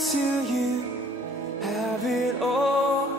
until you have it all.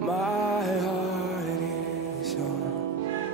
My heart is yours.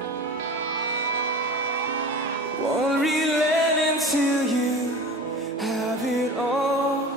Won't relent until you have it all.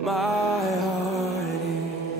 My heart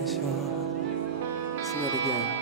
is yours. Sing it again.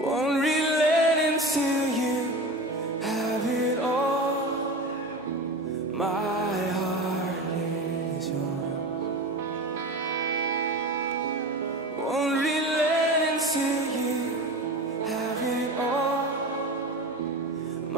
Won't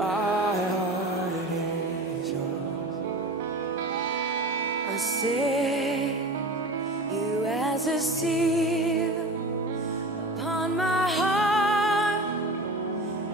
My heart is yours. I set you as a seal upon my heart,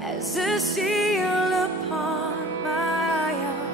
as a seal upon my heart.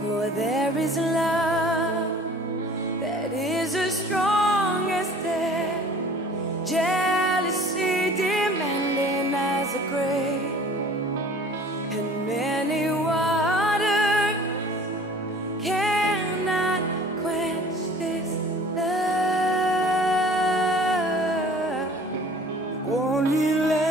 For there is love.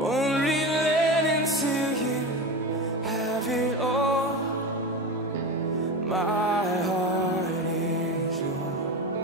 Won't relent until you have it all. My heart is yours.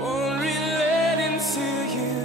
Won't relent until you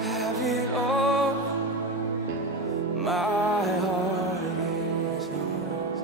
have it all. My heart is yours.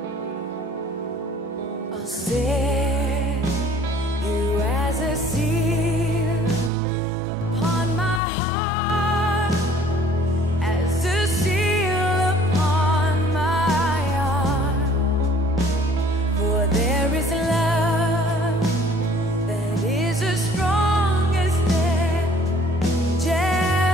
I'll.